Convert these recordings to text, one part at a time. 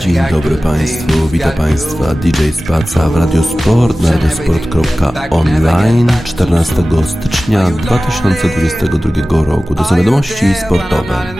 Dzień dobry Państwu, witam Państwa DJ Spaca w Radiosport na radiosport.online 14 stycznia 2022 roku. To są wiadomości sportowe.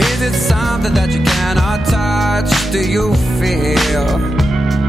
Is it something that you cannot touch? Do you feel?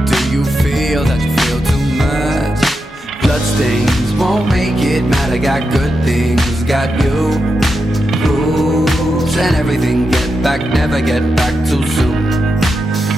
Do you feel that you feel too much? Bloodstains won't make it matter. Got good things, got you. Oops, and everything. Get back, never get back too soon.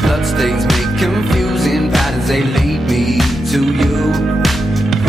Bloodstains make confusing patterns. They lead me to you.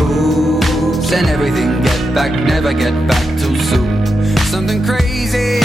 Oops, and everything. Get back, never get back too soon. Something crazy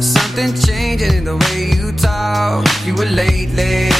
something changing in the way you talk. You were lately,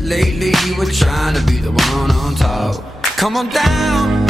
lately you were trying to be the one on top. Come on down,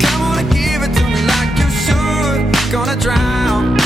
come on and give it to me like you should. Gonna drown,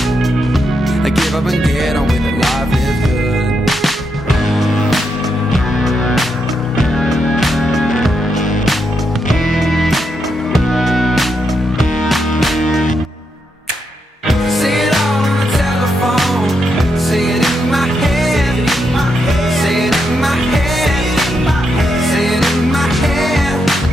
I give up and get on with it. Life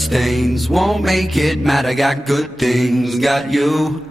Bloodstains won't make it matter. Got good things, got you.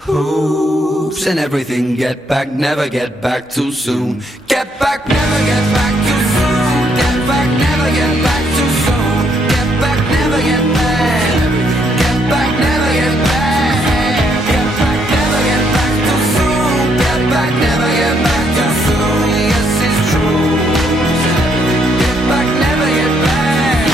Hoops and everything. Get back, never get back too soon. Get back, never get back too soon. Get back, never get back.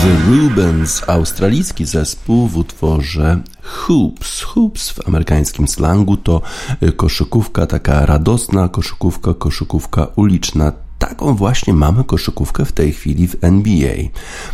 The Rubens, australijski zespół w utworze Hoops. Hoops w amerykańskim slangu to koszykówka, taka radosna koszykówka, koszykówka uliczna Taką właśnie mamy koszykówkę w tej chwili w NBA.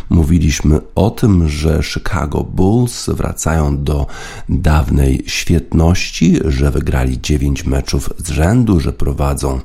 Mówiliśmy o tym, że Chicago Bulls wracają do dawnej świetności, że wygrali 9 meczów z rzędu, że prowadzą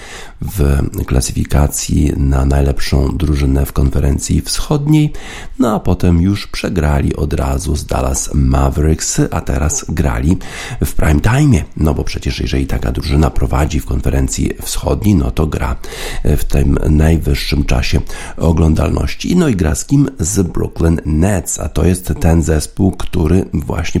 w klasyfikacji na najlepszą drużynę w konferencji wschodniej, no a potem już przegrali od razu z Dallas Mavericks, a teraz grali w prime time, no bo przecież jeżeli taka drużyna prowadzi w konferencji wschodniej, no to gra w tej tym najwyższym czasie oglądalności. No i gra z kim? Z Brooklyn Nets, a to jest ten zespół, który właśnie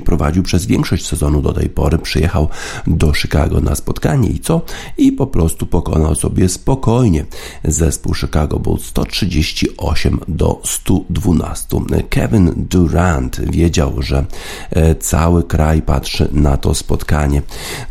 prowadził przez większość sezonu do tej pory. Przyjechał do Chicago na spotkanie i co? I po prostu pokonał sobie spokojnie zespół Chicago Bulls 138 do 112. Kevin Durant wiedział, że e, cały kraj patrzy na to spotkanie.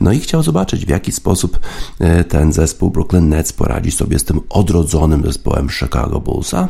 No i chciał zobaczyć, w jaki sposób e, ten zespół Brooklyn Nets poradzi sobie z tym odrodzonym zespołem Chicago Bullsa?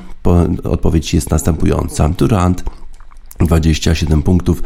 Odpowiedź jest następująca. Durant 27 punktów,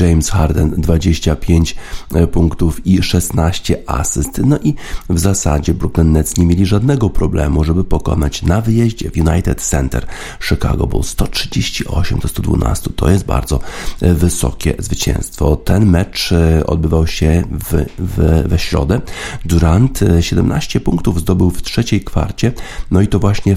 James Harden 25 e, punktów i 16 asyst. No i w zasadzie Brooklyn Nets nie mieli żadnego problemu, żeby pokonać na wyjeździe w United Center Chicago Bulls 138 do 112. To jest bardzo e, wysokie zwycięstwo. Ten mecz e, odbywał się w, w, we środę. Durant 17 punktów zdobył w trzeciej kwarcie. No i to właśnie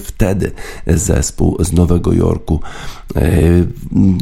wtedy zespół z Nowego Jorku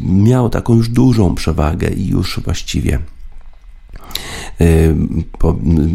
miał miał taką już dużą przewagę i już właściwie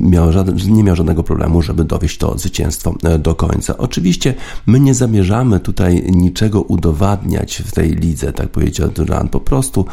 miał żaden, nie miał żadnego problemu, żeby dowieść to zwycięstwo e, do końca. Oczywiście my nie zamierzamy tutaj niczego udowadniać w tej lidze, tak powiedział Durant. Po prostu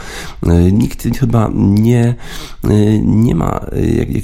e, nikt chyba nie, e, nie ma,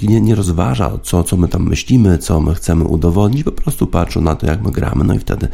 nie, nie rozważa, co, co my tam myślimy, co my chcemy udowodnić, po prostu patrzą na to, jak my gramy, no i wtedy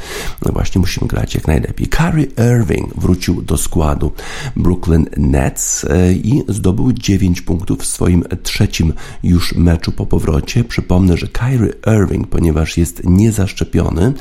właśnie musimy grać jak najlepiej. Kyrie Irving wrócił do składu Brooklyn Nets i zdobył 9 punktów w swoim trzecim już meczu po powrocie. Przypomnę, że Kyrie Irving, ponieważ jest niezaszczepiony,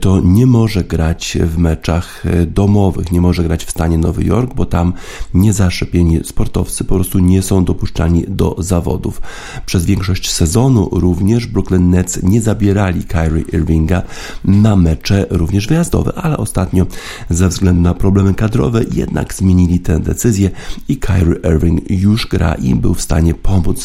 to nie może grać w meczach domowych, nie może grać w stanie Nowy Jork, bo tam niezaszczepieni sportowcy po prostu nie są dopuszczani do zawodów. Przez większość sezonu również Brooklyn Nets nie zabierali Kyrie Irvinga na mecze również wyjazdowe, ale ostatnio ze względu na problemy kadrowe jednak zmienili tę decyzję i Kyrie Irving już gra i był w stanie pomóc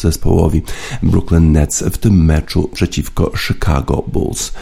zespołowi Brooklyn Nets w tym meczu przeciwko Chicago Bulls.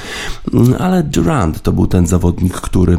Ale Durant to był ten zawodnik, który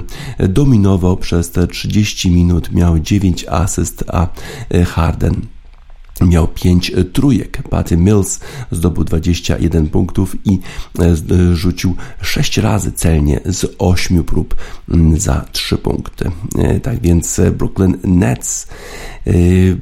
dominował przez te 30 minut, miał 9 asyst, a Harden miał 5 trójek. Patty Mills zdobył 21 punktów i e, rzucił 6 razy celnie z 8 prób za 3 punkty. E, tak więc Brooklyn Nets e,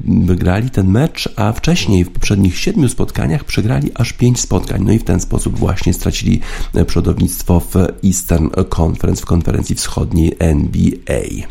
wygrali ten mecz, a wcześniej w poprzednich 7 spotkaniach przegrali aż 5 spotkań. No i w ten sposób właśnie stracili przodownictwo w Eastern Conference, w konferencji wschodniej NBA.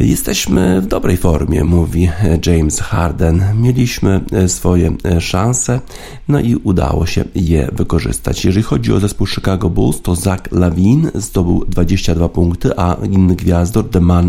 Jesteśmy w dobrej formie, mówi James Harden. Mieliśmy e, swoje e, szanse, no i udało się je wykorzystać. Jeżeli chodzi o zespół Chicago Bulls, to Zach Lavin zdobył 22 punkty, a inny gwiazdor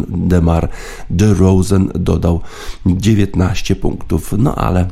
Demar DeRozan dodał 19 punktów. No ale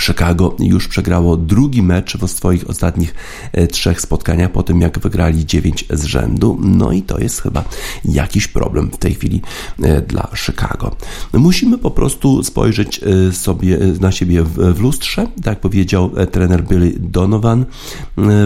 Chicago już przegrało drugi mecz w swoich ostatnich e, trzech spotkaniach po tym, jak wygrali dziewięć z rzędu. No i to jest chyba jakiś problem w tej chwili e, dla Chicago. Musimy po prostu spojrzeć e, sobie na siebie w lustrze. Tak powiedział trener Billy Donovan.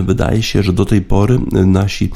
Wydaje się, że do tej pory nasi,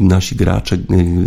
nasi gracze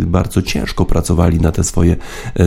bardzo ciężko pracowali na te swoje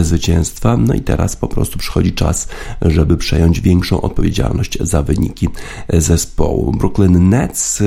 zwycięstwa. No i teraz po prostu przychodzi czas, żeby przejąć większą odpowiedzialność za wyniki zespołu. Brooklyn Nets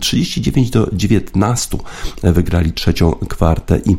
39 do 19 wygrali trzecią kwartę i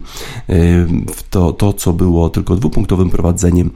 to, to co było tylko dwupunktowym prowadzeniem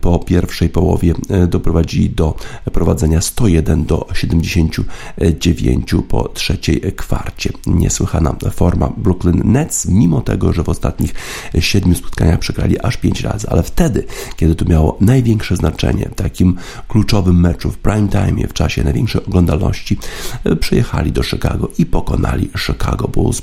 po pierwszej połowie doprowadzili do prowadzenia 101 do 79 po trzeciej kwarcie. Niesłychana forma Brooklyn Nets, mimo tego, że w ostatnich siedmiu spotkaniach przegrali aż 5 razy, ale wtedy, kiedy to miało największe znaczenie, takim kluczowym meczu meczu w prime time, w czasie największej oglądalności, e, przyjechali do Chicago i pokonali Chicago Bulls,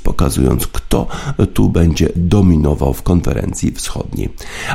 pokazując, kto tu będzie dominował w konferencji wschodniej.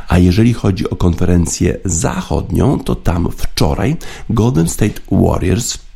A jeżeli chodzi o konferencję zachodnią, to tam wczoraj Golden State Warriors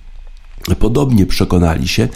Podobnie przekonali się,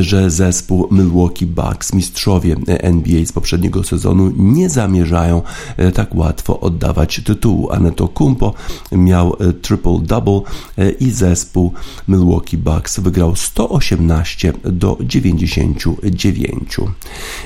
że zespół Milwaukee Bucks, mistrzowie NBA z poprzedniego sezonu, nie zamierzają e, tak łatwo oddawać tytułu. Aneto Kumpo miał e, triple-double e, i zespół Milwaukee Bucks wygrał 118 do 99.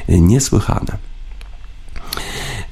Niesłychane.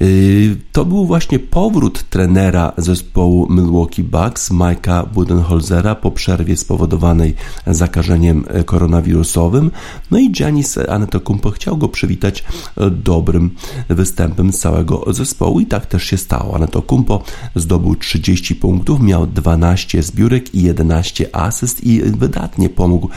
Y, to był właśnie powrót trenera zespołu Milwaukee Bucks, Mike'a Budenholzera po przerwie spowodowanej zakażeniem koronawirusowym. No i Giannis Antetokounmpo chciał go przywitać dobrym występem całego zespołu i tak też się stało. Antetokounmpo zdobył 30 punktów, miał 12 zbiórek i 11 asyst i wydatnie pomógł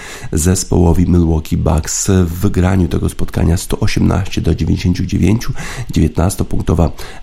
zespołowi Milwaukee Bucks w wygraniu tego spotkania 118 do 99, 19 punktów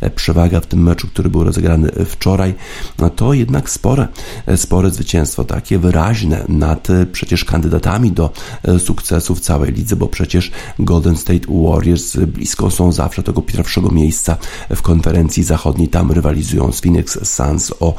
E, przewaga w tym meczu, który był rozegrany wczoraj, no to jednak spore, e, spore zwycięstwo, takie wyraźne nad e, przecież kandydatami do sukcesu w całej lidze, bo przecież Golden State Warriors blisko są zawsze tego pierwszego miejsca w konferencji zachodniej, tam rywalizują z Phoenix Suns o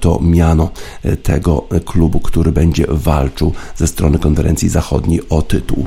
to miano tego klubu, który będzie walczył ze strony konferencji zachodniej o tytuł.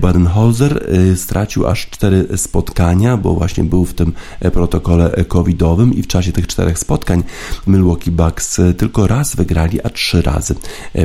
Badenholzer stracił aż cztery spotkania, bo właśnie był w tym protokole covidowym i w czasie tych czterech spotkań Milwaukee Bucks tylko raz wygrali, a trzy razy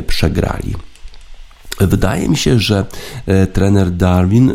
przegrali. Wydaje mi się, że e, trener Darwin e,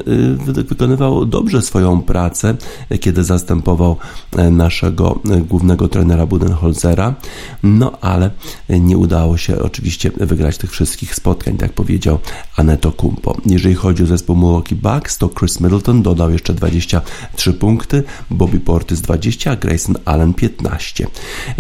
wykonywał dobrze swoją pracę, e, kiedy zastępował naszego głównego trenera Budenholzera, no ale nie udało się oczywiście wygrać tych wszystkich spotkań, tak powiedział Aneto Kumpo. Jeżeli chodzi o zespół Milwaukee Bucks, to Chris Middleton dodał jeszcze 23 punkty, Bobby Portis 20, a Grayson Allen 15.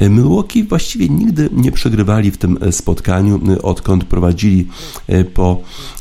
Milwaukee właściwie nigdy nie przegrywali w tym spotkaniu, odkąd prowadzili po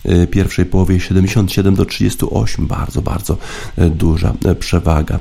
Y, pierwszej połowie 77 do 38. Bardzo, bardzo y, duża y, przewaga.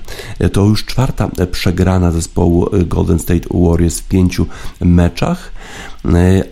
To już czwarta przegrana zespołu Golden State Warriors w pięciu meczach.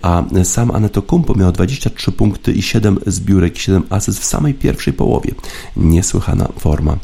A sam Kumpo miał 23 punkty i 7 zbiórek, 7 asyst w samej pierwszej połowie. Niesłychana forma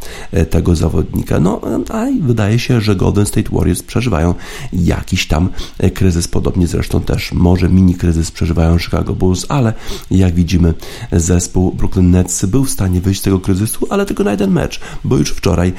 tego zawodnika. No, a wydaje się, że Golden State Warriors przeżywają jakiś tam kryzys, podobnie zresztą też może mini kryzys przeżywają Chicago Bulls, ale jak widzimy zespół Brooklyn Nets był w stanie wyjść z tego kryzysu, ale tylko na jeden mecz, bo już wczoraj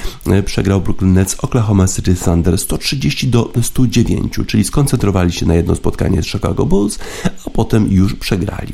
przegrał Brooklyn Nets Oklahoma City Thunder 130 do 109, czyli skoncentrowali się na jedno spotkanie Chicago Bulls, a potem już przegrali.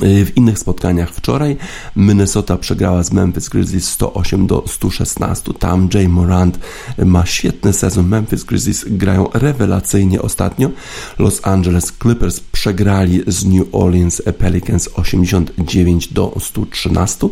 W innych spotkaniach wczoraj Minnesota przegrała z Memphis Grizzlies 108 do 116. Tam Jay Morant ma świetny sezon. Memphis Grizzlies grają rewelacyjnie ostatnio. Los Angeles Clippers przegrali z New Orleans Pelicans 89 do 113,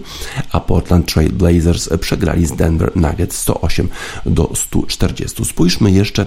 a Portland Trail Blazers przegrali z Denver Nuggets 108 do 140. Spójrzmy jeszcze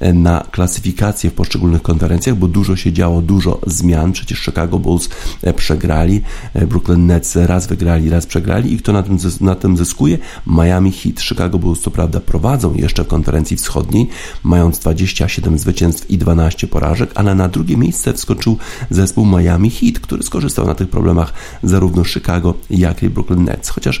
na klasyfikację w poszczególnych konferencjach, bo dużo się działo, dużo zmian. Przecież Chicago Bulls przegrali przegrali, e, Brooklyn Nets raz wygrali, raz przegrali i kto na tym, na tym zyskuje? Miami Heat. Chicago Bulls co prawda prowadzą jeszcze w konferencji wschodniej, mając 27 zwycięstw i 12 porażek, ale na drugie miejsce wskoczył zespół Miami Heat, który skorzystał na tych problemach zarówno Chicago, jak i Brooklyn Nets. Chociaż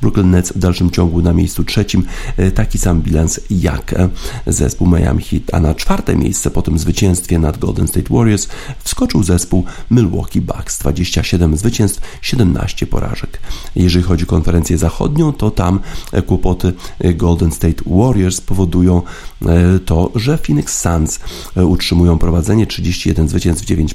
Brooklyn Nets w dalszym ciągu na miejscu trzecim e, taki sam bilans jak e, zespół Miami Heat, a na czwarte miejsce po tym zwycięstwie nad Golden State Warriors wskoczył zespół Milwaukee Bucks 27 7 zwycięstw, 17 porażek. Jeżeli chodzi o konferencję zachodnią, to tam e, kłopoty e, Golden State Warriors powodują e, to, że Phoenix Suns utrzymują prowadzenie 31 zwycięstw, 9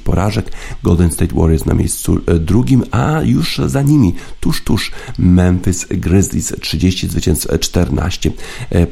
porażek. Golden State Warriors na miejscu drugim, a już za nimi, tuż, tuż Memphis Grizzlies 30 zwycięstw, 14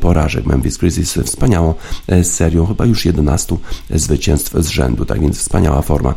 porażek. Memphis Grizzlies wspaniałą serią, chyba już 11 zwycięstw z rzędu, tak więc wspaniała forma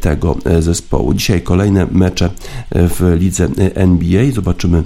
tego zespołu. Dzisiaj kolejny kolejne mecze w lidze NBA. Zobaczymy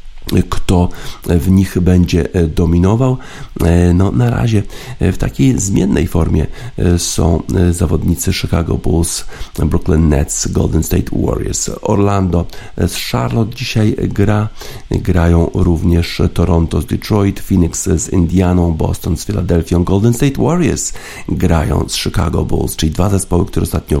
kto w nich będzie e, dominował. E, no, na razie w takiej zmiennej formie e, są zawodnicy Chicago Bulls, Brooklyn Nets, Golden State Warriors, Orlando z Charlotte dzisiaj gra. Grają również Toronto z Detroit, Phoenix z Indianą, Boston z Philadelphia, Golden State Warriors grają z Chicago Bulls, czyli dwa zespoły, które ostatnio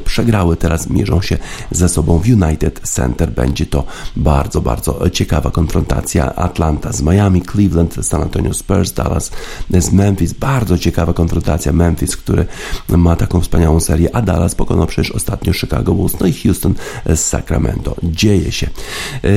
przegrały, teraz mierzą się ze sobą w United Center. Będzie to bardzo, bardzo ciekawa konfrontacja Atlanta z Miami, Cleveland, San Antonio Spurs, Dallas z Memphis. Bardzo ciekawa konfrontacja. Memphis, który ma taką wspaniałą serię, a Dallas pokonał przecież ostatnio Chicago Bulls, no i Houston z Sacramento. Dzieje się. E,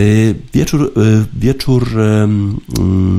wieczór, e, wieczór mm,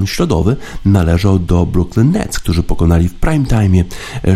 środowy należał do Brooklyn Nets, którzy pokonali w prime time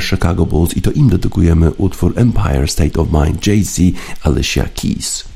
Chicago Bulls i to im dedykujemy utwór Empire State of Mind Jay-Z, Alicia Keys.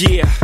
Yeah.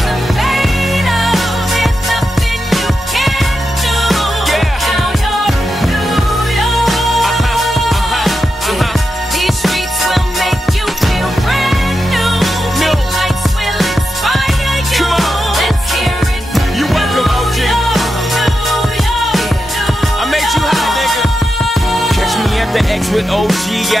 Yeah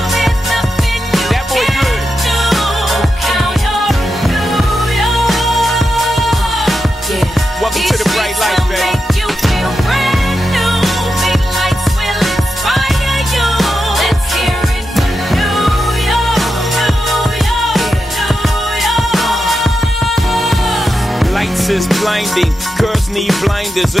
fingers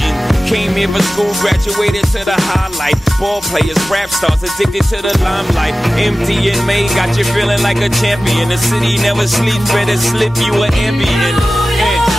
in. Came here for school, graduated to the highlight. Ball players, rap stars, addicted to the limelight. Empty in May, got you feeling like a champion. The city never sleeps, better slip you an ambient.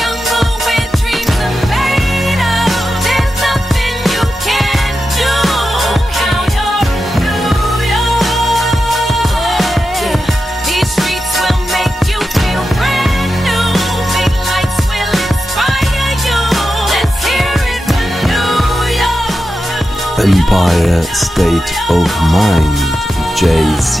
Empire State of Mind Jay-Z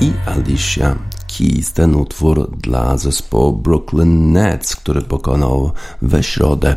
i Alicia Keys. Ten utwór dla zespołu Brooklyn Nets, który pokonał we środę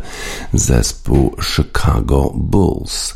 zespół Chicago Bulls.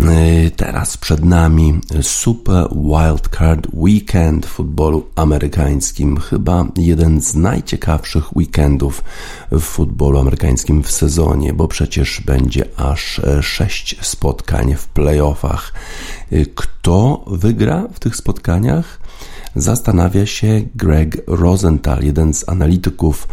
Y, teraz przed nami Super Wildcard Weekend w futbolu amerykańskim. Chyba jeden z najciekawszych weekendów w futbolu amerykańskim w sezonie, bo przecież będzie aż sześć spotkań w playoffach. Y, kto wygra w tych spotkaniach? Zastanawia się Greg Rosenthal, jeden z analityków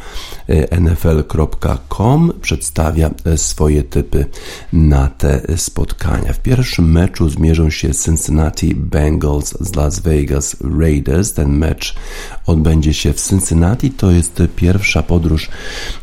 e, NFL.com, przedstawia e, swoje typy na te spotkania. W pierwszym meczu zmierzą się Cincinnati Bengals z Las Vegas Raiders. Ten mecz odbędzie się w Cincinnati. To jest pierwsza podróż,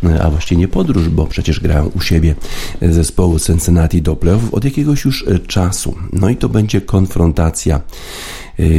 e, a właściwie nie podróż, bo przecież grają u siebie zespołu Cincinnati do playoffów od jakiegoś już czasu. No i to będzie konfrontacja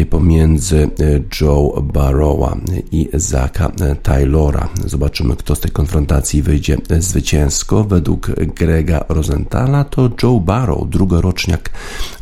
pomiędzy y, Joe Barrowa i Zaka Taylora. Zobaczymy, kto z tej konfrontacji wyjdzie zwycięsko. Według Grega Rosenthala to Joe Barrow, drugoroczniak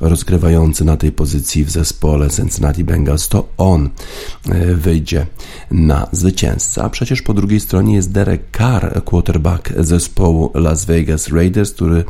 rozgrywający na tej pozycji w zespole Cincinnati Bengals, to on y, wyjdzie na zwycięzcę. A przecież po drugiej stronie jest Derek Carr, quarterback zespołu Las Vegas Raiders, który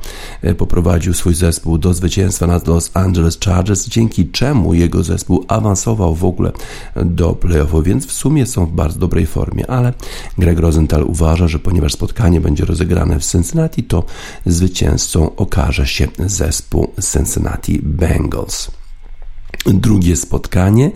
poprowadził swój zespół do zwycięstwa nad Los Angeles Chargers, dzięki czemu jego zespół awansował w ogóle do playoffu, więc w sumie są w bardzo dobrej formie, ale Greg Rosenthal uważa, że ponieważ spotkanie będzie rozegrane w Cincinnati, to zwycięzcą okaże się zespół Cincinnati Bengals. Drugie spotkanie,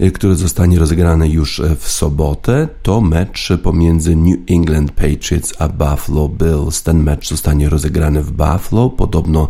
y, które zostanie rozegrane już e, w sobotę, to mecz pomiędzy New England Patriots a Buffalo Bills. Ten mecz zostanie rozegrany w Buffalo. Podobno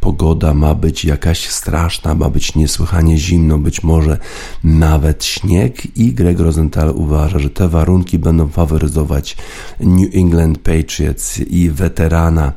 pogoda ma być jakaś straszna, ma być niesłychanie zimno, być może nawet śnieg i Greg Rosenthal uważa, że te warunki będą faworyzować New England Patriots i weterana,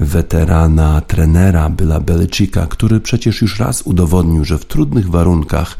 weterana trenera Billa Belichicka, który przecież już raz udowodnił, że w trudnych trudnych warunkach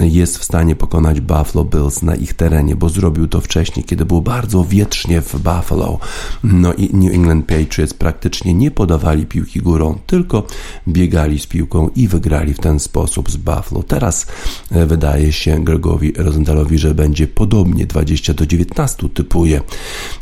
jest w stanie pokonać Buffalo Bills na ich terenie, bo zrobił to wcześniej, kiedy było bardzo wietrznie w Buffalo. No i New England Patriots praktycznie nie podawali piłki górą, tylko biegali z piłką i wygrali w ten sposób z Buffalo. Teraz e, wydaje się Gregowi Rosentalowi, że będzie podobnie 20 do 19 typuje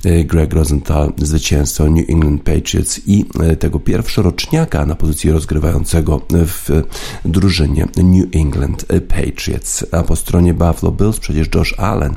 e, Greg Rosenthal zwycięstwo New England Patriots i e, tego pierwszoroczniaka na pozycji rozgrywającego w drużynie New England Patriots. A po stronie Buffalo Bills przecież Josh Allen,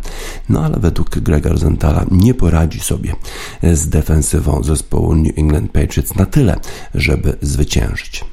no ale według Grega Rosenthala nie poradzi sobie z defensywą zespołu New England Patriots na tyle, żeby zwyciężyć.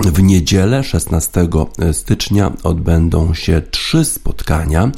W niedzielę 16 stycznia odbędą się trzy spotkania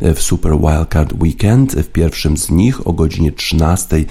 w Super Wildcard Weekend. W pierwszym z nich o godzinie 13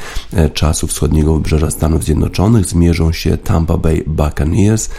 czasu wschodniego wybrzeża Stanów Zjednoczonych zmierzą się Tampa Bay Buccaneers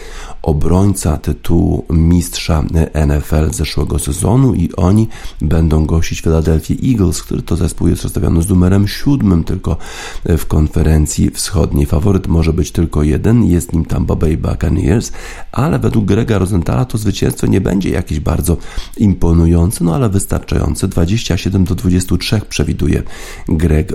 obrońca tytułu mistrza NFL zeszłego sezonu i oni będą gościć Philadelphia Eagles, który to zespół jest rozstawiony z numerem siódmym tylko w konferencji wschodniej. Faworyt może być tylko jeden, jest nim Tampa Bay Buccaneers, ale według Grega Rosenthala to zwycięstwo nie będzie jakieś bardzo imponujące, no ale wystarczające. 27 do 23 przewiduje Greg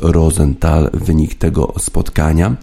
Rosenthal wynik tego spotkania.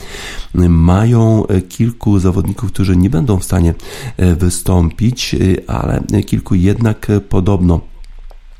Mają kilku zawodników, którzy nie będą w stanie E, wystąpić, e, ale kilku jednak podobno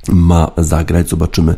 ma zagrać. Zobaczymy,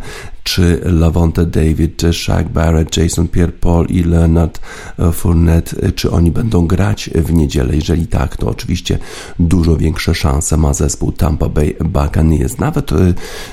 czy Lavonte David, Shaq Barrett, Jason Pierre-Paul i Leonard e, Fournette, e, czy oni będą grać w niedzielę. Jeżeli tak, to oczywiście dużo większe szanse ma zespół Tampa Bay Buccaneers. Nawet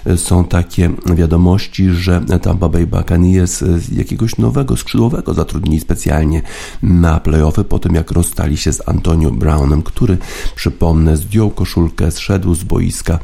e, są takie wiadomości, że Tampa Bay Buccaneers jakiegoś nowego skrzydłowego zatrudnili specjalnie na playoffy po tym, jak rozstali się z Antonio Brownem, który, przypomnę, zdjął koszulkę, zszedł z boiska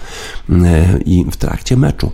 i w trakcie meczu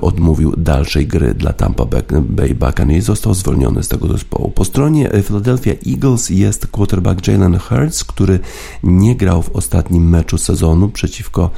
odmówił dalszej gry dla Tampa Bay Buccaneers został zwolniony z tego zespołu. Po stronie Philadelphia Eagles jest quarterback Jalen Hurts, który nie grał w ostatnim meczu sezonu przeciwko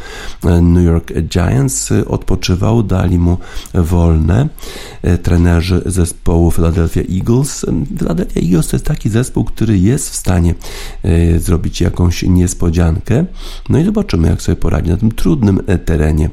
e, New York Giants. Odpoczywał, dali mu wolne e, trenerzy zespołu Philadelphia Eagles. Philadelphia Eagles to jest taki zespół, który jest w stanie e, zrobić jakąś niespodziankę. No i zobaczymy, jak sobie poradzi na tym trudnym terenie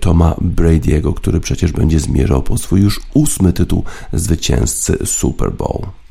Toma Brady'ego, który przecież będzie zmierzał zmierzał po swój już ósmy tytuł zwycięzcy Super Bowl.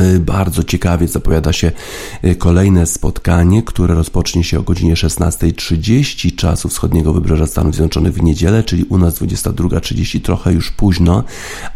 Y, bardzo ciekawie zapowiada się y, kolejne spotkanie, które rozpocznie się o godzinie 16.30 czasu wschodniego wybrzeża Stanów Zjednoczonych w niedzielę, czyli u nas 22.30, trochę już późno,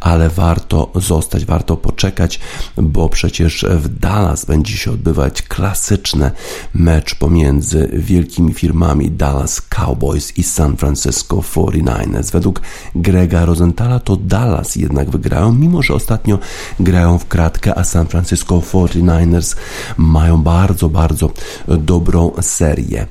ale warto zostać, warto poczekać, bo przecież w Dallas będzie się odbywać klasyczny mecz pomiędzy wielkimi firmami Dallas Cowboys i San Francisco 49ers. Według Grega Rosenthala to Dallas jednak wygrają, mimo że ostatnio grają w kratkę, a San Francisco 49ers mają bardzo, bardzo dobrą serię.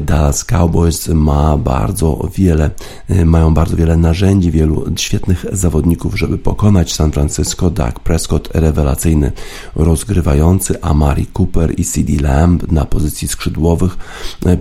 Dallas Cowboys ma bardzo wiele, mają bardzo wiele narzędzi, wielu świetnych zawodników, żeby pokonać San Francisco. Dak Prescott rewelacyjny rozgrywający, Amari Cooper i CD Lamb na pozycji skrzydłowych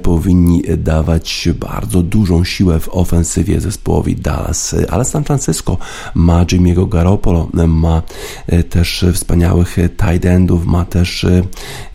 powinni dawać bardzo dużą siłę w ofensywie zespołowi Dallas, ale San Francisco ma Jimmy'ego Garoppolo, ma też wspaniałych tight endów, ma też y,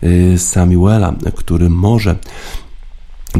y, Samuela, który może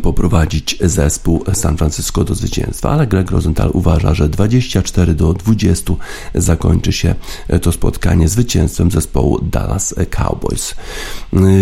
poprowadzić zespół San Francisco do zwycięstwa, ale Greg Rosenthal uważa, że 24 do 20 zakończy się to spotkanie zwycięstwem zespołu Dallas Cowboys.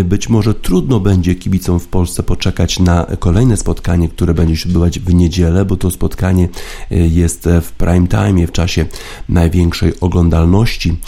Być może trudno będzie kibicom w Polsce poczekać na kolejne spotkanie, które będzie się odbywać w niedzielę, bo to spotkanie jest w prime time, w czasie największej oglądalności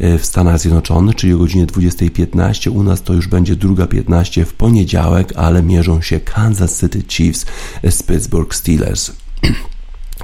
w Stanach Zjednoczonych, czyli o godzinie 20.15. U nas to już będzie druga 15 w poniedziałek, ale mierzą się Kansas City Chiefs Pittsburgh Steelers.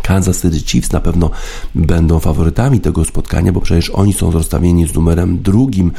Kansas City Chiefs na pewno będą faworytami tego spotkania, bo przecież oni są rozstawieni z numerem drugim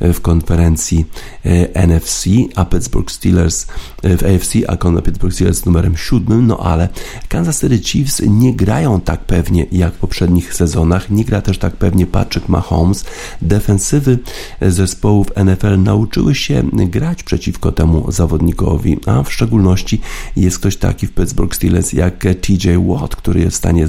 e, w konferencji e, NFC, a Pittsburgh Steelers e, w AFC, a Pittsburgh Steelers z numerem siódmym, no ale Kansas City Chiefs nie grają tak pewnie jak w poprzednich sezonach, nie gra też tak pewnie Patrick Mahomes. Defensywy zespołów NFL nauczyły się grać przeciwko temu zawodnikowi, a w szczególności jest ktoś taki w Pittsburgh Steelers jak TJ Watt, który w stanie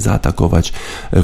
zaatakować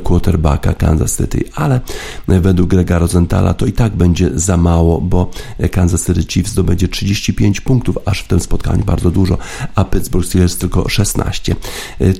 quarterbacka Kansas City, ale według Grega Rosenthala to i tak będzie za mało, bo Kansas City Chiefs zdobędzie 35 punktów, aż w tym spotkaniu bardzo dużo, a Pittsburgh Steelers tylko 16.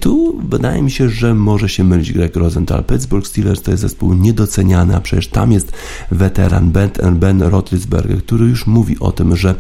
Tu wydaje mi się, że może się mylić Greg Rosenthal. Pittsburgh Steelers to jest zespół niedoceniany, a przecież tam jest weteran Ben, ben Roethlisberger, który już mówi o tym, że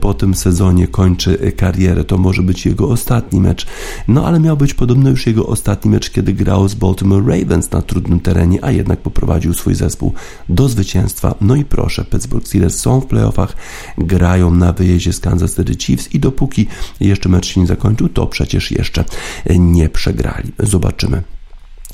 po tym sezonie kończy karierę. To może być jego ostatni mecz. No ale miał być podobno już jego ostatni mecz, kiedy grał z Baltimore Ravens na trudnym terenie, a jednak poprowadził swój zespół do zwycięstwa. No i proszę, Pittsburgh Steelers są w playoffach, grają na wyjeździe z Kansas City Chiefs i dopóki jeszcze mecz się nie zakończył, to przecież jeszcze nie przegrali. Zobaczymy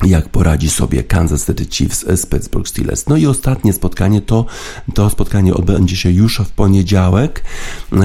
jak poradzi sobie Kansas City Chiefs z Pittsburgh Steelers. No i ostatnie spotkanie to, to spotkanie odbędzie się już w poniedziałek,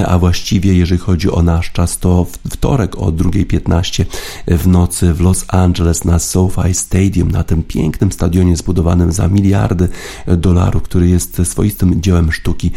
a właściwie jeżeli chodzi o nasz czas to wtorek o 2.15 w nocy w Los Angeles na SoFi Stadium, na tym pięknym stadionie zbudowanym za miliardy dolarów, który jest swoistym dziełem sztuki.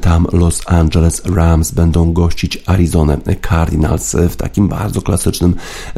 Tam Los Angeles Rams będą gościć Arizona Cardinals w takim bardzo klasycznym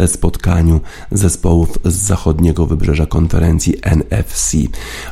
spotkaniu zespołów z zachodniego wybrzeża konferencji NFC.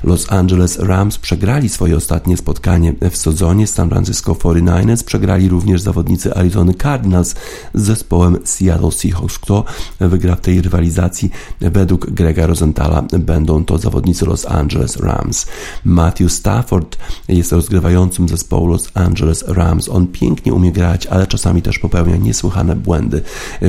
Los Angeles Rams przegrali swoje ostatnie spotkanie w sezonie z San Francisco 49ers, przegrali również zawodnicy Arizony Cardinals z zespołem Seattle Seahawks. Kto wygra w tej rywalizacji? Według Grega Rosenthala będą to zawodnicy Los Angeles Rams. Matthew Stafford jest rozgrywającym zespołu Los Angeles Rams. On pięknie umie grać, ale czasami też popełnia niesłychane błędy.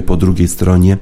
Po drugiej stronie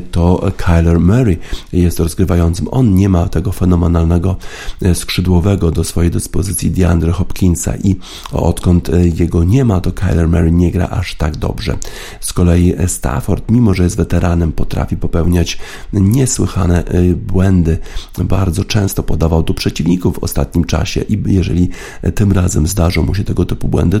to Kyler Murray jest rozgrywającym rozgrywającym. On nie ma tego fenomenalnego e, skrzydłowego do swojej dyspozycji DeAndre Hopkinsa i odkąd e, jego nie ma, to Kyler Murray nie gra aż tak dobrze. Z kolei Stafford, mimo że jest weteranem, potrafi popełniać niesłychane e, błędy. Bardzo często podawał do przeciwników w ostatnim czasie i jeżeli tym razem zdarzą mu się tego typu błędy,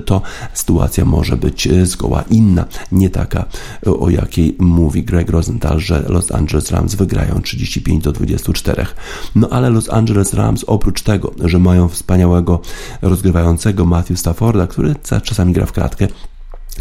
to sytuacja może być zgoła inna, nie taka, o jakiej mówi Greg Rosenthal, że Los Angeles Rams wygrają 35 do 24. No ale Los Angeles Rams oprócz tego, że mają wspaniałego rozgrywającego Matthew Stafforda, który czasami gra w kratkę,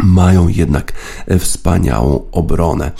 mają jednak wspaniałą obronę.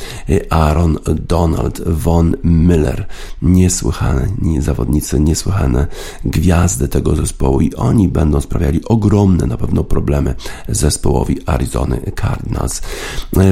Aaron Donald, Von Miller, niesłychane zawodnicy, niesłychane gwiazdy tego zespołu i oni będą sprawiali ogromne na pewno problemy zespołowi Arizony Cardinals.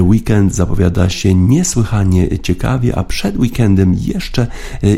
Weekend zapowiada się niesłychanie ciekawie, a przed weekendem jeszcze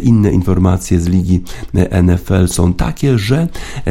inne informacje z ligi NFL są takie, że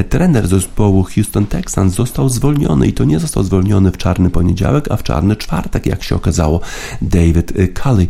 trener zespołu Houston Texans został zwolniony i to nie został zwolniony w czarny poniedziałek, poniedziałek, a w czarny czwartek, jak się okazało. David Cully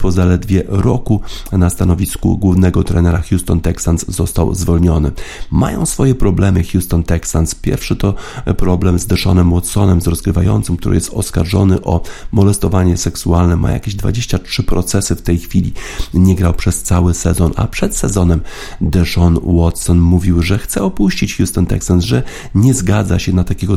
po zaledwie roku na stanowisku głównego trenera Houston Texans został zwolniony. Mają swoje problemy Houston Texans. Pierwszy to problem z Deshaonem Watsonem, z rozgrywającym, który jest oskarżony o molestowanie seksualne. Ma jakieś 23 procesy w tej chwili. Nie grał przez cały sezon, a przed sezonem Deshaun Watson mówił, że chce opuścić Houston Texans, że nie zgadza się na takiego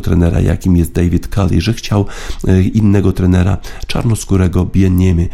trenera, jakim jest David Cully, że chciał E, innego trenera, czarnoskórego Bieniemy.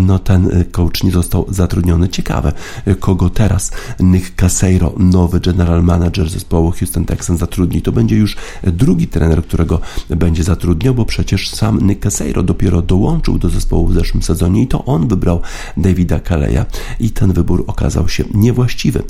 No ten e, coach nie został zatrudniony. Ciekawe, e, kogo teraz Nick Caseiro, nowy general manager zespołu Houston Texans zatrudni. To będzie już drugi trener, którego będzie zatrudniał, bo przecież sam Nick Caseiro dopiero dołączył do zespołu w zeszłym sezonie i to on wybrał Davida Kaleja i ten wybór okazał się niewłaściwy.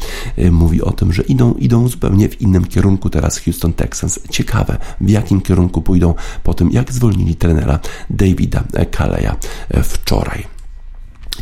Mówi o tym, że idą, idą zupełnie w innym kierunku teraz Houston Texans. Ciekawe, w jakim kierunku pójdą po tym, jak zwolnili trenera Davida Kaleja wczoraj.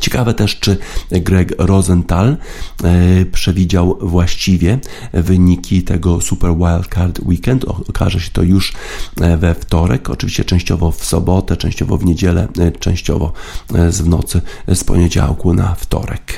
Ciekawe też, czy Greg Rosenthal e, przewidział właściwie wyniki tego Super Wildcard Weekend. Okaże się to już e, we wtorek, oczywiście częściowo w sobotę, częściowo w niedzielę, e, częściowo w nocy z poniedziałku na wtorek.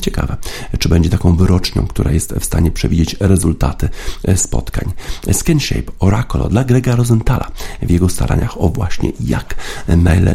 Ciekawe, czy będzie taką wyrocznią, która jest w stanie przewidzieć rezultaty spotkań. SkinShape Oracle dla Grega Rosenthala w jego staraniach o właśnie jak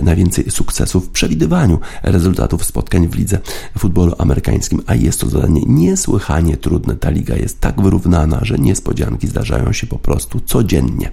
najwięcej sukcesów w przewidywaniu rezultatów rezultatów spotkań w lidze futbolu amerykańskim, a jest to zadanie niesłychanie trudne. Ta liga jest tak wyrównana, że niespodzianki zdarzają się po prostu codziennie.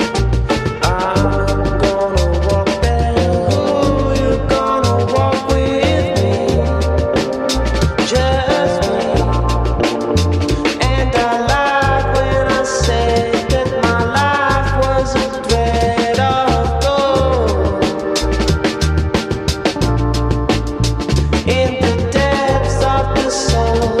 soul.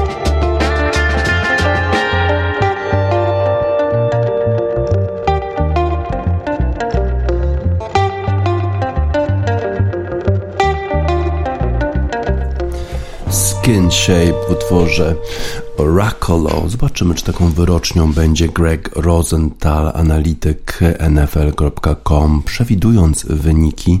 Zobaczymy, czy taką wyrocznią będzie Greg Rosenthal, analityk NFL.com, przewidując wyniki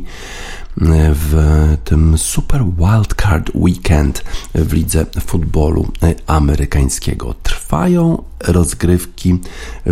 w tym Super Wildcard Weekend w lidze futbolu amerykańskiego. Trwają rozgrywki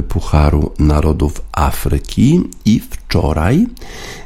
Pucharu Narodów Afryki i wczoraj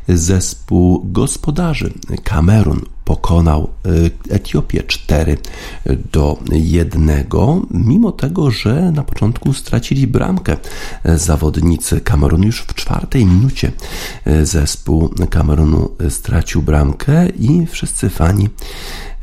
zespół gospodarzy Kamerun pokonał y, Etiopię 4 do 1, mimo tego, że na początku stracili bramkę. Zawodnicy Kamerunu już w czwartej minucie zespół Kamerunu stracił bramkę i wszyscy fani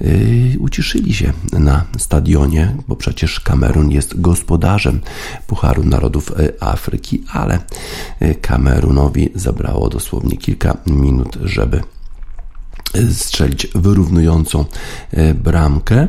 y, uciszyli się na stadionie, bo przecież Kamerun jest gospodarzem Pucharu Narodów Afryki, ale Kamerunowi zabrało dosłownie kilka minut, żeby strzelić wyrównującą e, bramkę.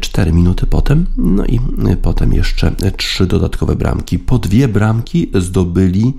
4 e, minuty potem, no i e, potem jeszcze trzy dodatkowe bramki. Po dwie bramki zdobyli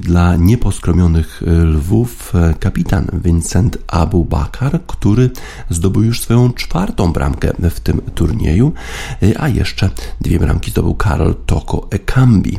dla nieposkromionych lwów kapitan Vincent Abu Bakar, który zdobył już swoją czwartą bramkę w tym turnieju, a jeszcze dwie bramki zdobył Karol Toko Ekambi.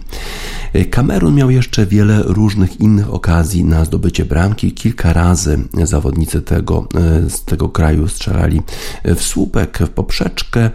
Kamerun miał jeszcze wiele różnych innych okazji na zdobycie bramki. Kilka razy zawodnicy tego, e, z tego kraju strzelali w słupek, w poprzeczkę,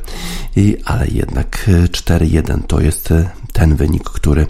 ale jednak 4-1 to jest ten wynik, który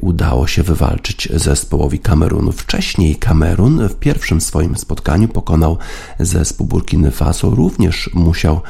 udało się wywalczyć zespołowi Kamerunu. Wcześniej Kamerun w pierwszym swoim spotkaniu pokonał zespół Burkiny Faso, również musiał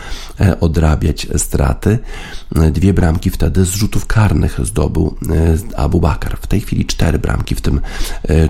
e, odrabiać straty. Dwie bramki wtedy z rzutów karnych zdobył e, Abu Bakar. W tej chwili cztery bramki w tym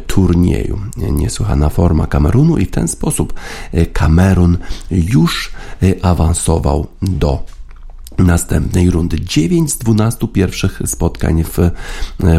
turnieju. Niesłychana forma Kamerunu i w ten sposób e, Kamerun już e, awansował do następnej rundy. 9 z 12 pierwszych spotkań w e,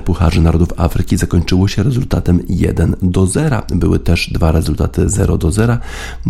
Pucharze Narodów Afryki zakończyło się rezultatem 1 do 0. Były też dwa rezultaty 0 do 0.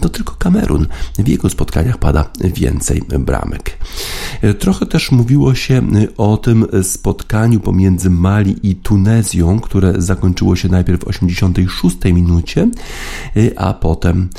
To tylko Kamerun. W jego spotkaniach pada więcej bramek. E, trochę też mówiło się e, o tym spotkaniu pomiędzy Mali i Tunezją, które zakończyło się najpierw w 86 minucie, a potem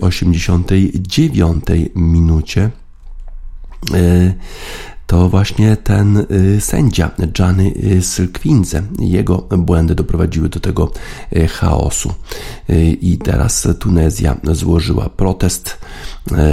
89 minucie to właśnie ten y, sędzia Gianni Sylkwinze. Jego błędy doprowadziły do tego y, chaosu. I teraz Tunezja złożyła protest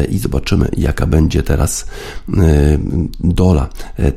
i zobaczymy, jaka będzie teraz dola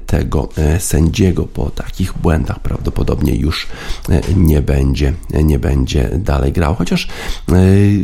tego sędziego po takich błędach. Prawdopodobnie już nie będzie, nie będzie dalej grał. Chociaż,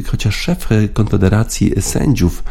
chociaż szef Konfederacji Sędziów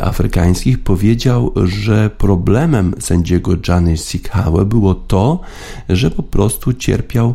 Afrykańskich powiedział, że problemem sędziego Gianni Sikhawe było to, że po prostu cierpiał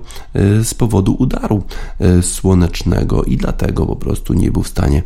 z powodu udaru słonecznego i dlatego po prostu nie był w stanie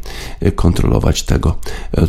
kontrolować tego,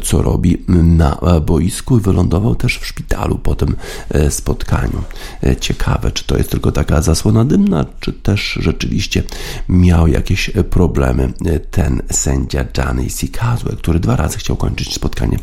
co robi na boisku i wylądował też w szpitalu po tym e, spotkaniu. E, ciekawe, czy to jest tylko taka zasłona dymna, czy też rzeczywiście miał jakieś problemy e, ten sędzia Gianni Sikazwe, który dwa razy chciał kończyć spotkanie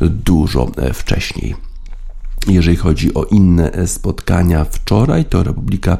dużo wcześniej. Jeżeli chodzi o inne spotkania wczoraj, to Republika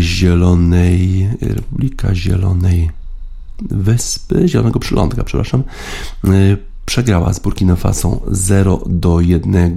Zielonej, Republika Zielonej Wyspy, Zielonego Przylądka, przepraszam, przegrała z Burkina Faso 0 do 1.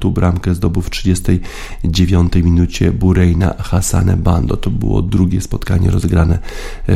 Tu bramkę zdobył w 39 minucie Burejna Hassane Bando. To było drugie spotkanie rozgrane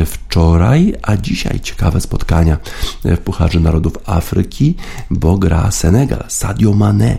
wczoraj, a dzisiaj ciekawe spotkania w Pucharze Narodów Afryki, bo gra Senegal. Sadio Mane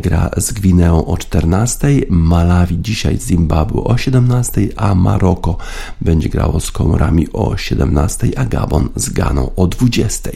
gra z Gwineą o 14, Malawi dzisiaj z Zimbabwe o 17, a Maroko będzie grało z Komorami o 17, a Gabon z Ganą o 20.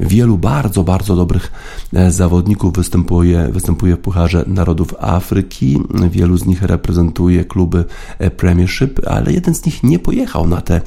Wielu bardzo bardzo, bardzo dobrych e, zawodników występuje, występuje w Pucharze Narodów Afryki. Wielu z nich reprezentuje kluby e, Premiership, ale jeden z nich nie pojechał na te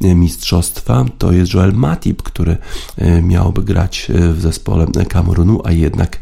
e, mistrzostwa. To jest Joel Matip, który miałby grać w zespole Kamerunu, a jednak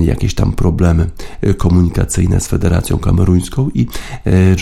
jakieś tam problemy komunikacyjne z Federacją Kameruńską i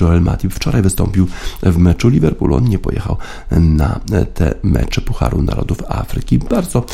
Joel Matip wczoraj wystąpił w meczu Liverpoolu. On nie pojechał na te mecze Pucharu Narodów Afryki. Bardzo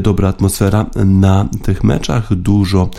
dobra atmosfera atmosfera na tych meczach, dużo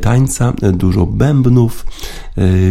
tańca, dużo bębnów,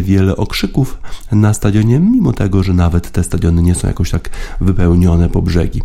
wiele okrzyków na stadionie, mimo tego, że nawet te stadiony nie są jakoś tak wypełnione po brzegi.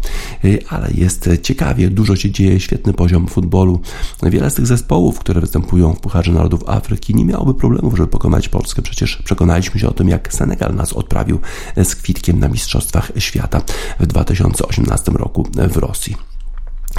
Ale jest ciekawie, dużo się dzieje, świetny poziom futbolu. Wiele z tych zespołów, które występują w Pucharze Narodów Afryki, nie miałoby problemów, żeby pokonać Polskę. Przecież przekonaliśmy się o tym, jak Senegal nas odprawił z kwitkiem na Mistrzostwach Świata w 2018 roku w Rosji.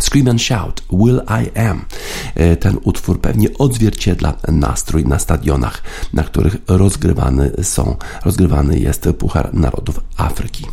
Scream and Shout, Will I Am. E, ten utwór pewnie odzwierciedla nastrój na stadionach, na których rozgrywany są, rozgrywany jest Puchar Narodów Afryki.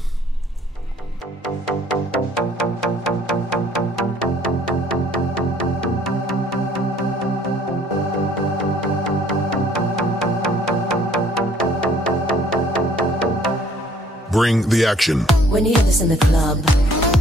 Bring the action. When you hear this in the club,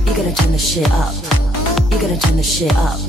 you gotta turn the shit up. You gotta turn the shit up.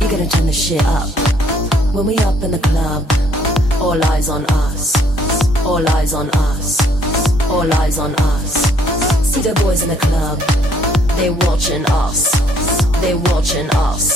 You gotta turn the shit up. When we up in the club, all eyes on us. All eyes on us. All eyes on us. See the boys in the club, they watching us. They watching us.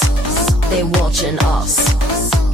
They watching us.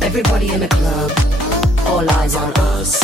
Everybody in the club, all eyes on us.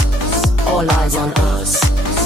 All eyes on us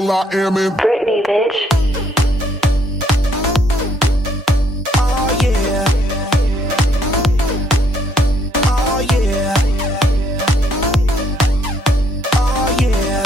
Will I Am in Britney, bitch. Oh yeah. Oh yeah. Oh yeah.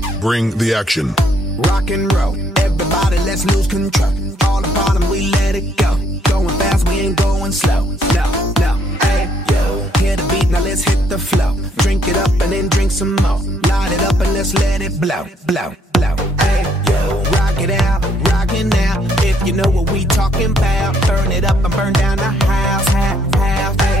Bring the action. Rock and roll. Everybody, let's lose control. All the bottom, we let it go. Going fast, we ain't going slow. No, no, hey, yo. Hear the beat, now let's hit the flow. Drink it up and then drink some more. Light it up and let's let it blow, blow, blow. Hey, yo. Rock it out, rock it now. If you know what we talking about, burn it up and burn down the house, house, house. Hey,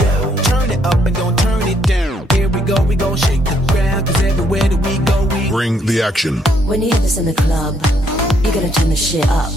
yo. Turn it up and don't turn it down. Here we go, we gon' shake the ground. Cause everywhere that we go, we Bring the action. When you hear this in the club, you gotta turn the shit up.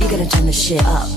You gotta turn the shit up.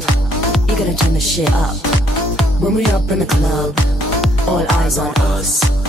You gotta turn the shit up. When we up in the club, all eyes on us.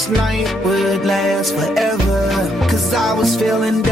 This night would last forever. Cause I was feeling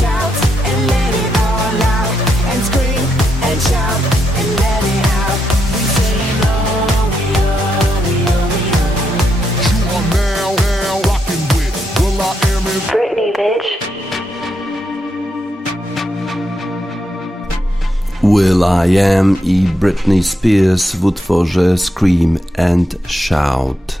Will I Britney Spears w utworze Scream and Shout.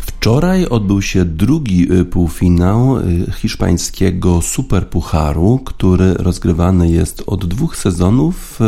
Wczoraj odbył się drugi y, półfinał y, hiszpańskiego Superpucharu, który rozgrywany jest od dwóch sezonów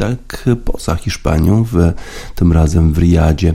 tak poza Hiszpanią, w, tym razem w Riyadzie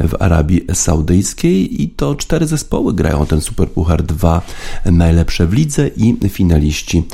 w Arabii Saudyjskiej i to cztery zespoły grają ten Superpuchar, dwa najlepsze w lidze i finaliści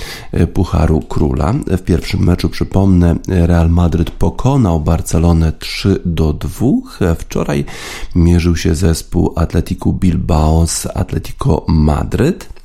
Pucharu Króla. W pierwszym meczu, przypomnę, Real Madryt pokonał Barcelonę 3 do 2. Wczoraj mierzył się zespół Atletico Bilbao z Atletico Madryt.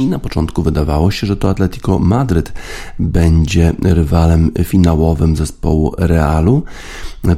I na początku wydawało się, że to Atletico Madryt będzie rywalem finałowym zespołu Realu.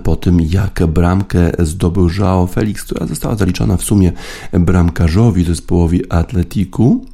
Po tym jak bramkę zdobył Joao Felix, która została zaliczona w sumie bramkarzowi zespołowi Atletiku,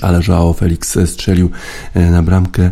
ale Joao Felix strzelił e, na bramkę.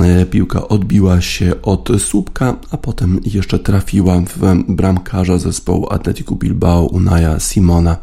E, piłka odbiła się od słupka, a potem jeszcze trafiła w bramkarza zespołu Atletico Bilbao Unaja Simona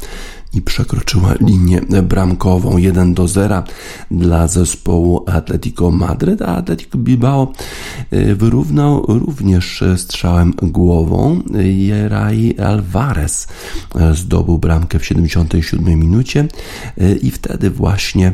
i przekroczyła linię bramkową 1 do 0 dla zespołu Atletico Madryt, a Atletico Bilbao y, wyrównał również strzałem głową. Jerai Alvarez zdobył bramkę w 77 minucie y, i wtedy właśnie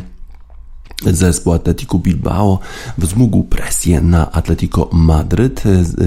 Zespół Atletico Bilbao wzmógł presję na Atletico Madryt.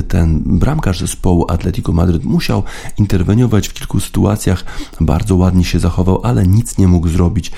Ten bramkarz zespołu Atletico Madryt musiał interweniować w kilku sytuacjach. Bardzo ładnie się zachował, ale nic nie mógł zrobić,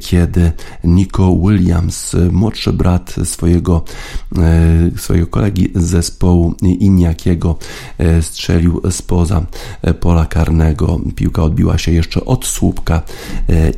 kiedy Nico Williams, młodszy brat swojego, swojego kolegi z zespołu Iniakiego, strzelił spoza pola karnego. Piłka odbiła się jeszcze od słupka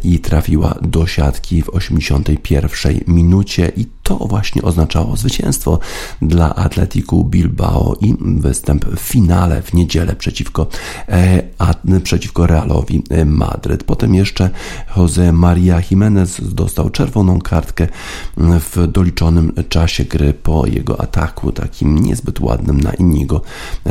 i trafiła do siatki w 81 minucie i to właśnie oznaczało zwycięstwo dla Atletiku Bilbao i występ w finale w niedzielę przeciwko, e, a, przeciwko Realowi Madryt. Potem jeszcze Jose Maria Jimenez dostał czerwoną kartkę w doliczonym czasie gry po jego ataku, takim niezbyt ładnym na Inigo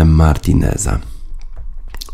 Martineza.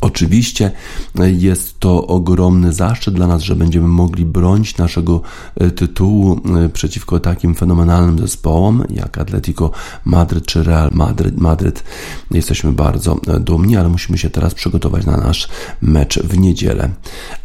Oczywiście jest to ogromny zaszczyt dla nas, że będziemy mogli bronić naszego e, tytułu e, przeciwko takim fenomenalnym zespołom jak Atletico Madryt czy Real Madryt. Madryt. Jesteśmy bardzo e, dumni, ale musimy się teraz przygotować na nasz mecz w niedzielę.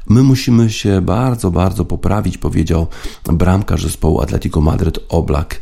My musimy się bardzo, bardzo poprawić, powiedział bramkarz zespołu Atletico Madryt Oblak.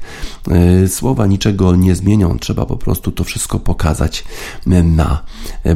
Słowa niczego nie zmienią, trzeba po prostu to wszystko pokazać na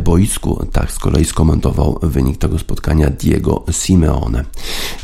boisku. Tak kolei skomentował wynik tego spotkania Diego Simeone.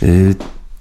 Y,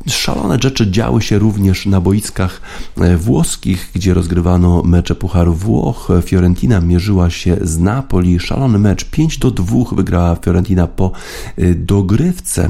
szalone rzeczy działy się również na boiskach e, włoskich, gdzie rozgrywano mecze Pucharu Włoch. Fiorentina mierzyła się z Napoli. Szalony mecz 5 do 2 wygrała Fiorentina po e, dogrywce.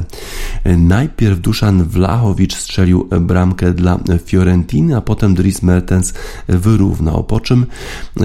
E, najpierw Duszan Wlachowicz strzelił bramkę dla Fiorentiny, a potem Dries Mertens wyrównał. Po czym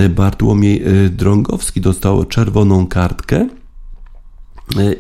Bartłomiej Drągowski dostał czerwoną kartkę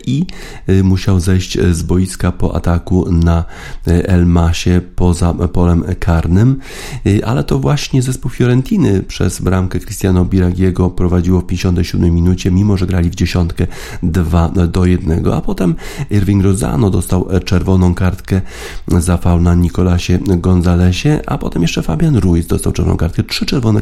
i y, musiał zejść z boiska po ataku na y, Elmasie poza polem karnym, y, ale to właśnie zespół Fiorentiny przez bramkę Cristiano Biragiego prowadziło w 57 minucie, mimo że grali w dziesiątkę 2 do 1, a potem Irving Rozano dostał czerwoną kartkę za faul na Nicolasie Gonzalesie, a potem jeszcze Fabian Ruiz dostał czerwoną kartkę, trzy czerwone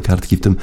kartki w tym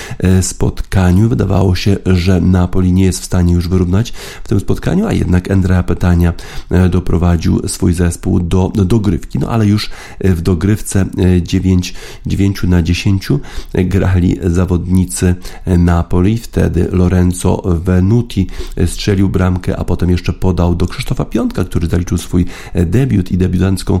spotkaniu. Wydawało się, że Napoli nie jest w stanie już wyrównać w tym spotkaniu, spotkaniu, a jednak Andrea Pytania e, doprowadził swój zespół do dogrywki. No ale już w dogrywce 9, e, 9 na 10 grali zawodnicy Napoli. Wtedy Lorenzo Venuti strzelił bramkę, a potem jeszcze podał do Krzysztofa Piątka, który zaliczył swój debiut i debiutancką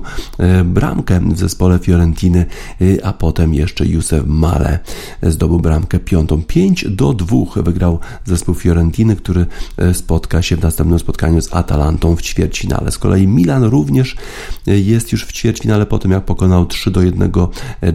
e, bramkę w zespole Fiorentiny, a potem jeszcze Józef Male zdobył bramkę piątą. 5 do 2 wygrał zespół Fiorentiny, który spotka się w następnym następnym spotkaniu z Atalantą w ćwierćfinale. Z kolei Milan również e, jest już w ćwierćfinale po tym, jak pokonał 3 do 1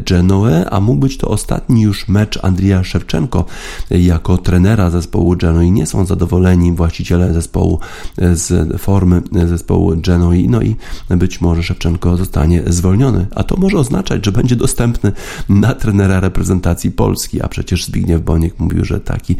Genoe, a mógł być to ostatni już mecz Andrija Szewczenko e, jako trenera zespołu Genoi. Nie są zadowoleni właściciele zespołu e, z formy zespołu Genoi, no i być może Szewczenko zostanie zwolniony, a to może oznaczać, że będzie dostępny na trenera reprezentacji Polski, a przecież Zbigniew Boniek mówił, że taki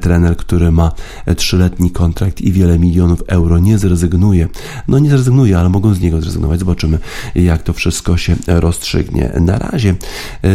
trener, który ma trzyletni kontrakt i wiele milionów euro nie zrezygnuje. No nie zrezygnuje, ale mogą z niego zrezygnować. Zobaczymy, jak to wszystko się rozstrzygnie. Na razie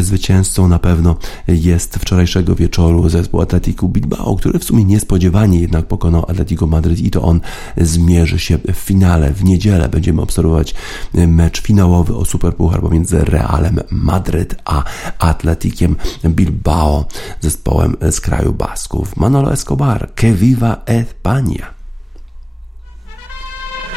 zwycięzcą na pewno jest wczorajszego wieczoru zespół Atletico Bilbao, który w sumie niespodziewanie jednak pokonał Atletico Madryt i to on zmierzy się w finale. W niedzielę będziemy obserwować mecz finałowy o Superpuchar pomiędzy Realem Madryt a Atletikiem Bilbao, zespołem z kraju Basków. Manolo Escobar, que viva España.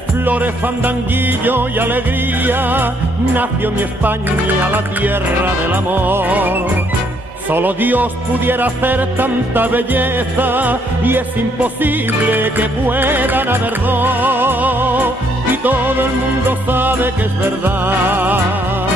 Flores, fandanguillo y alegría nació mi España, la tierra del amor. Solo Dios pudiera hacer tanta belleza y es imposible que puedan haber dos. Y todo el mundo sabe que es verdad.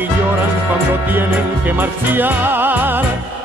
Y lloran cuando tienen que marchar.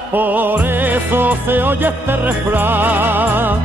Por eso se oye este refrán.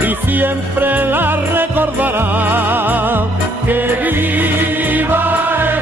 Y siempre la recordará. Que viva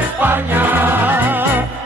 España,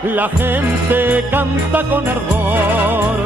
la gente canta con ardor.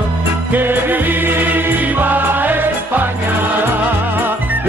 Que viva España,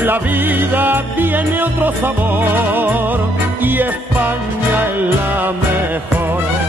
la vida tiene otro sabor y España es la mejor.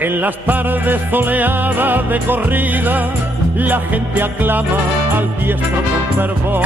En las tardes soleadas de corrida, la gente aclama al diestro con fervor.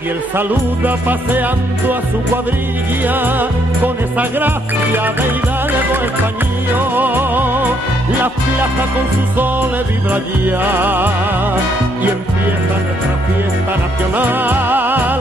Y él saluda paseando a su cuadrilla con esa gracia de hidalgo español. La plaza con su sol vibra ya y empieza nuestra fiesta nacional.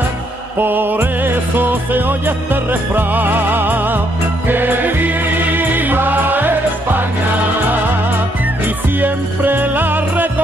Por eso se oye este refrán.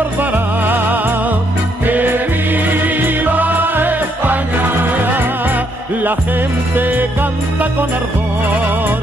Recordará. Que viva España, la gente canta con ardor.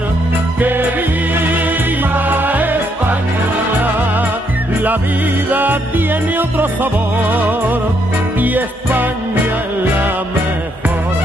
Que viva España, la vida tiene otro sabor y España es la mejor.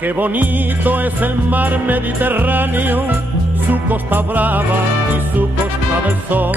Qué bonito es el mar Mediterráneo, su costa brava y su costa del sol.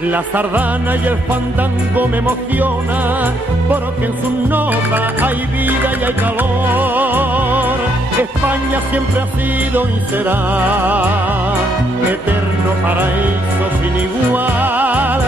La sardana y el fandango me emociona, porque en su nota hay vida y hay calor. España siempre ha sido y será eterno paraíso sin igual.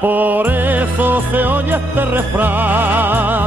Por eso se oye este refrán.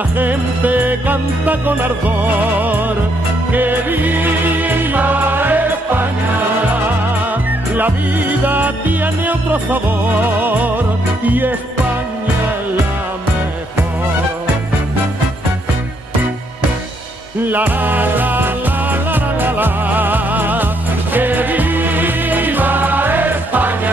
La gente canta con ardor. Que viva España, la vida tiene otro sabor y España es la mejor. La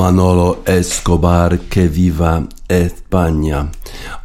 Manolo Escobar, que viva España.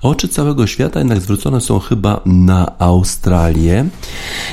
Oczy całego świata jednak zwrócone są chyba na Australię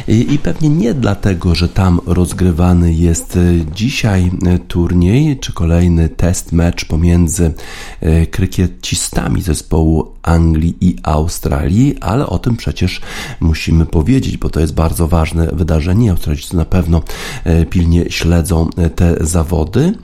i, i pewnie nie dlatego, że tam rozgrywany jest dzisiaj turniej, czy kolejny test mecz pomiędzy e, krykiecistami zespołu Anglii i Australii, ale o tym przecież musimy powiedzieć, bo to jest bardzo ważne wydarzenie. Australijczycy na pewno e, pilnie śledzą e, te zawody.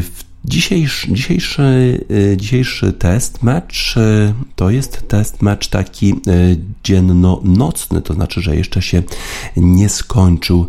W Dzisiejszy, dzisiejszy, dzisiejszy test mecz to jest test mecz taki dzienno-nocny, to znaczy, że jeszcze się nie skończył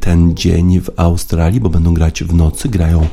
ten dzień w Australii, bo będą grać w nocy, grają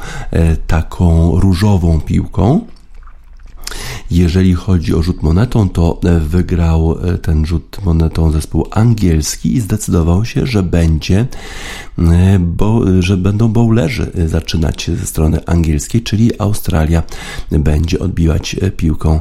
taką różową piłką. Jeżeli chodzi o rzut monetą, to wygrał e, ten rzut monetą zespół angielski i zdecydował się, że będzie, e, bo, że będą bowlerzy zaczynać ze strony angielskiej, czyli Australia będzie odbiwać piłką,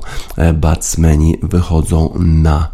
batsmeni wychodzą na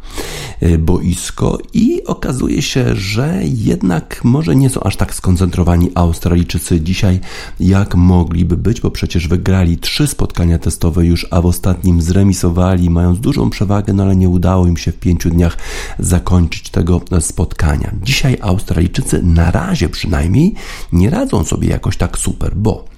boisko i okazuje się, że jednak może nie są aż tak skoncentrowani Australijczycy dzisiaj, jak mogliby być, bo przecież wygrali trzy spotkania testowe już, a w ostatnim zremisowali, mając dużą przewagę, no ale nie udało im się w pięciu dniach zakończyć tego spotkania. Dzisiaj Australijczycy na razie przynajmniej nie radzą sobie jakoś tak super, bo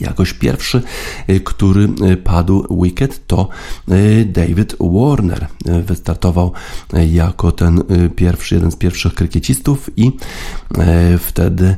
Jakoś pierwszy, y, który y, padł wicket to y, David Warner. Wystartował jako ten pierwszy, jeden z pierwszych krykiecistów i wtedy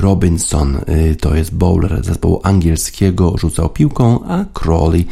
Robinson, to jest bowler zespołu angielskiego, rzucał piłką, a Crawley,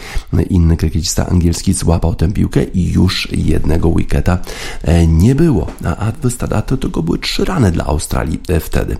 inny krykiecista angielski, złapał tę piłkę i już jednego wicketa nie było. A, to tylko były trzy rany dla Australii wtedy.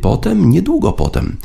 Potem, niedługo potem,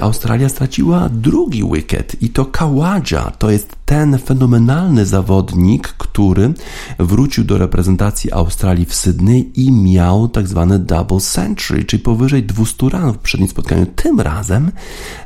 Australia straciła drugi wicket i to Kawadża. To jest ten fenomenalny zawodnik, który wrócił do reprezentacji Australii w Sydney i miał tak zwane double century, czyli powyżej 200 ran w przednim spotkaniu. Tym razem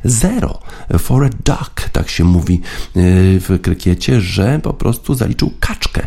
zero. For a duck, tak się mówi e, w krykiecie, że po prostu zaliczył kaczkę,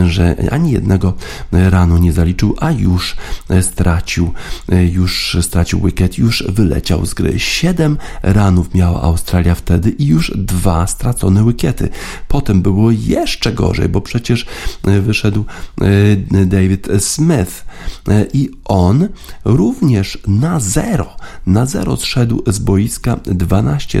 że ani jednego ranu nie zaliczył, a już stracił, e, już stracił wicket, już wyleciał z gry. Siedem ranów miała Australia wtedy i już dwa stracone wickety. Potem było jeszcze gorzej, bo przecież e, wyszedł e, David Smith e, i on również na zero, na zero zszedł z boiska 12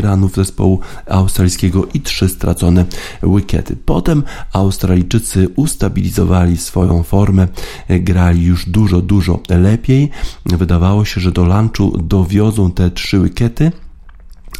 ranów zespołu australijskiego i 3 stracone wickety. Potem Australijczycy ustabilizowali swoją formę, grali już dużo, dużo lepiej. Wydawało się, że do lunchu dowiozą te 3 wickety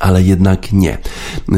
ale jednak nie,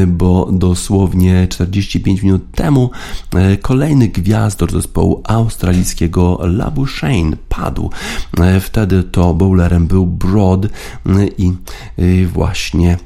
bo dosłownie 45 minut temu e, kolejny gwiazdor zespołu australijskiego Labuschagne padł. E, wtedy to bowlerem był Broad e, i właśnie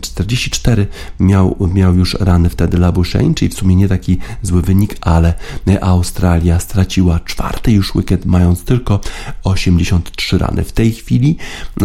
44 miał, miał już rany wtedy Labuschagne, czyli w sumie nie taki zły wynik, ale Australia straciła czwarty już wicket, mając tylko 83 rany. W tej chwili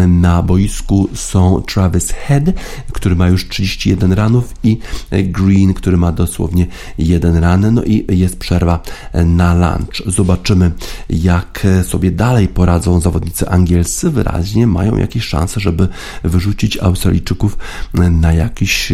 na boisku są Travis Head, który ma już 31 ranów i Green, który ma dosłownie jeden ran. No i jest przerwa na lunch. Zobaczymy, jak sobie dalej poradzą zawodnicy angielscy. Wyraźnie mają jakieś szanse, żeby wyrzucić Australijczyków na jakąś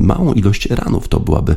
małą ilość ranów. To byłaby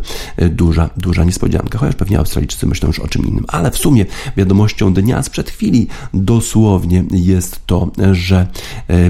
duża, duża niespodzianka, chociaż pewnie Australijczycy myślą już o czym innym. Ale w sumie wiadomością dnia sprzed chwili dosłownie jest to, że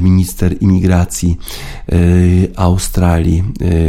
minister imigracji Australii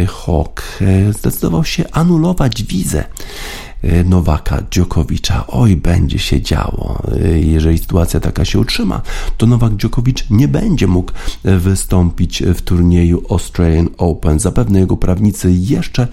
Hawk zdecydował się anulować wizę Y, Nowaka Dziokowicza. Oj, będzie się działo. Y, jeżeli sytuacja taka się utrzyma, to Nowak Dziokowicz nie będzie mógł y, wystąpić w turnieju Australian Open. Zapewne jego prawnicy jeszcze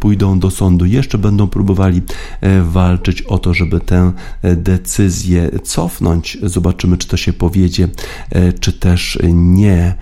pójdą do sądu, jeszcze będą próbowali walczyć o to, żeby tę decyzję cofnąć. Zobaczymy, czy to się powiedzie, czy też nie.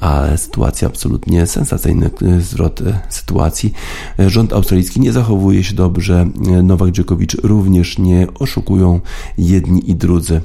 Ale sytuacja absolutnie sensacyjny zwrot sytuacji. Rząd australijski nie zachowuje się dobrze Nowak Dżokowicz również nie oszukują jedni i drudzy.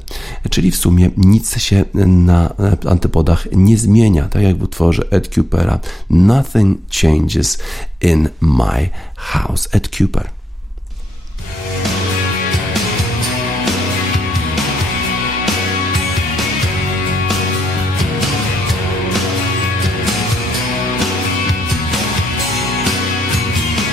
Czyli w sumie nic się na antypodach nie zmienia, tak jak w utworze Ed Cupera. Nothing changes in my house. Ed Cooper.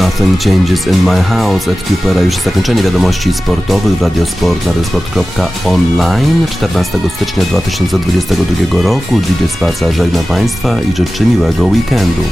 Nothing Changes in My House. Ed Cupera już zakończenie wiadomości sportowych w Radiosport na radiosport.online 14 stycznia 2022 roku. DJ Spaca żegna Państwa i życzy miłego weekendu.